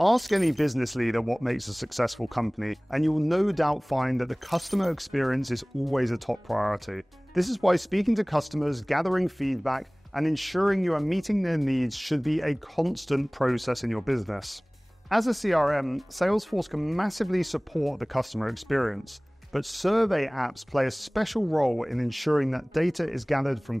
Ask any business leader what makes a successful company, and you will no doubt find that the customer experience is always a top priority. This is why speaking to customers, gathering feedback, and ensuring you are meeting their needs should be a constant process in your business. As a CRM, Salesforce can massively support the customer experience, but survey apps play a special role in ensuring that data is gathered from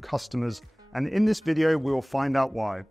customers, and in this video, we will find out why.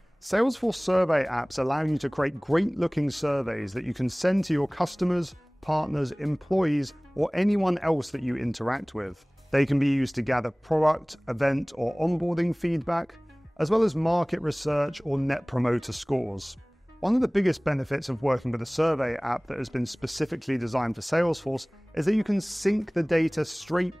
Salesforce survey apps allow you to create great looking surveys that you can send to your customers, partners, employees, or anyone else that you interact with. They can be used to gather product, event, or onboarding feedback, as well as market research or net promoter scores. One of the biggest benefits of working with a survey app that has been specifically designed for Salesforce is that you can sync the data straight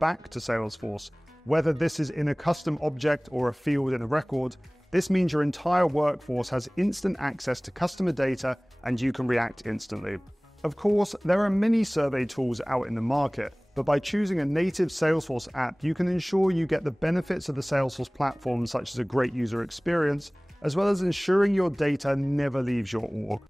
back to Salesforce, whether this is in a custom object or a field in a record, this means your entire workforce has instant access to customer data and you can react instantly. Of course, there are many survey tools out in the market, but by choosing a native Salesforce app, you can ensure you get the benefits of the Salesforce platform, such as a great user experience, as well as ensuring your data never leaves your org.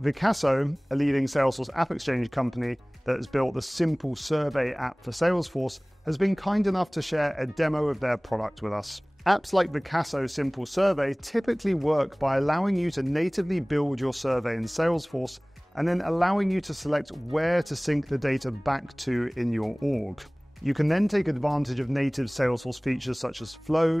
Vicasso, a leading Salesforce AppExchange company that has built the simple survey app for Salesforce, has been kind enough to share a demo of their product with us. Apps like Vicasso Simple Survey typically work by allowing you to natively build your survey in Salesforce and then allowing you to select where to sync the data back to in your org. You can then take advantage of native Salesforce features such as Flow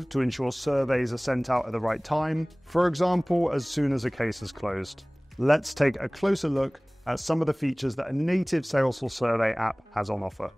to ensure surveys are sent out at the right time, for example, as soon as a case is closed. Let's take a closer look at some of the features that a native Salesforce survey app has on offer.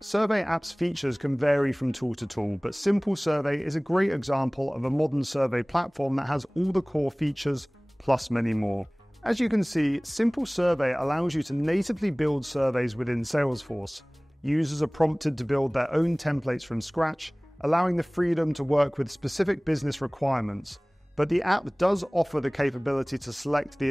Survey apps features can vary from tool to tool, but Simple Survey is a great example of a modern survey platform that has all the core features plus many more. As you can see, Simple Survey allows you to natively build surveys within Salesforce. Users are prompted to build their own templates from scratch, allowing the freedom to work with specific business requirements. But the app does offer the capability to select the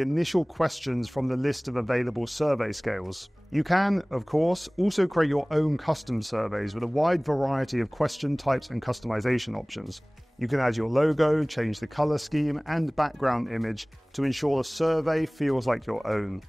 initial questions from the list of available survey scales. You can, of course, also create your own custom surveys with a wide variety of question types and customization options. You can add your logo, change the color scheme, and background image to ensure the survey feels like your own.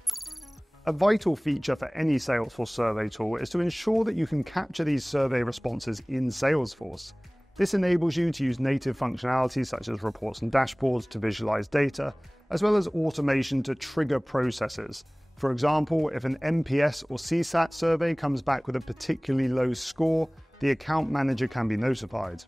A vital feature for any Salesforce survey tool is to ensure that you can capture these survey responses in Salesforce. This enables you to use native functionalities such as reports and dashboards to visualize data, as well as automation to trigger processes, for example, if an NPS or CSAT survey comes back with a particularly low score, the account manager can be notified.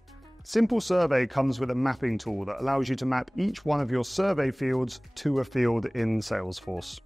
Simple Survey comes with a mapping tool that allows you to map each one of your survey fields to a field in Salesforce.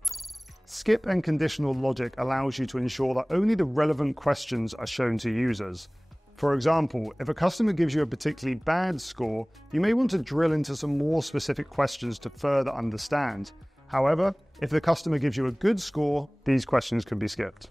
Skip and conditional logic allows you to ensure that only the relevant questions are shown to users. For example, if a customer gives you a particularly bad score, you may want to drill into some more specific questions to further understand. However, if the customer gives you a good score, these questions can be skipped.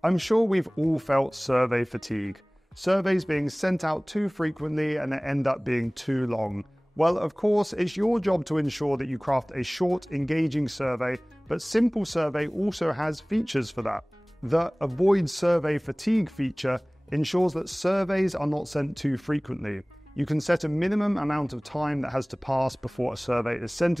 I'm sure we've all felt survey fatigue. Surveys being sent out too frequently and they end up being too long. Well, of course, it's your job to ensure that you craft a short, engaging survey, but Simple Survey also has features for that. The Avoid Survey Fatigue feature ensures that surveys are not sent too frequently. You can set a minimum amount of time that has to pass before a survey is sent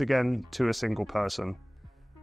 again to a single person.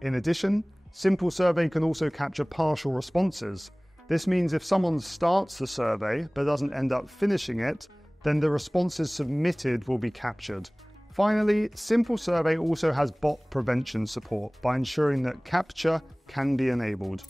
In addition, Simple Survey can also capture partial responses. This means if someone starts the survey but doesn't end up finishing it, then the responses submitted will be captured. Finally, Simple Survey also has bot prevention support by ensuring that CAPTCHA can be enabled.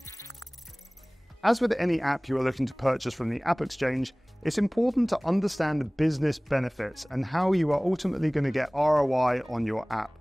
As with any app you are looking to purchase from the AppExchange, it's important to understand the business benefits and how you are ultimately going to get ROI on your app.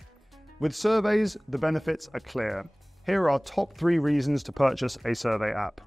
With surveys, the benefits are clear. Here are top three reasons to purchase a survey app.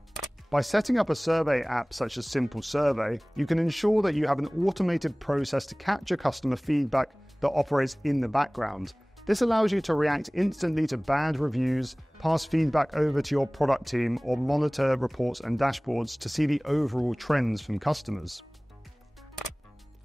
By setting up a survey app such as Simple Survey, you can ensure that you have an automated process to capture customer feedback that operates in the background. This allows you to react instantly to bad reviews, pass feedback over to your product team, or monitor reports and dashboards to see the overall trends from customers.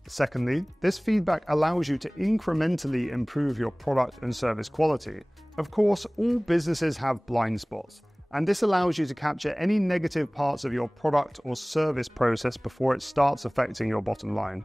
Secondly, this feedback allows you to incrementally improve your product and service quality. Of course, all businesses have blind spots, and this allows you to capture any negative parts of your product or service process before it starts affecting your bottom line.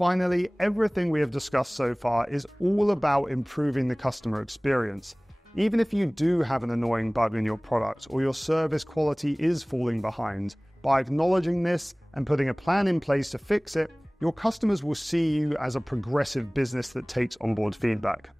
Finally, everything we have discussed so far is all about improving the customer experience. Even if you do have an annoying bug in your product or your service quality is falling behind, by acknowledging this and putting a plan in place to fix it, your customers will see you as a progressive business that takes on board feedback.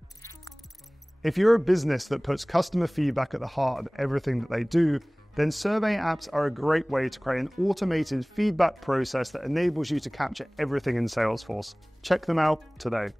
If you're a business that puts customer feedback at the heart of everything that they do, then survey apps are a great way to create an automated feedback process that enables you to capture everything in Salesforce. Check them out today.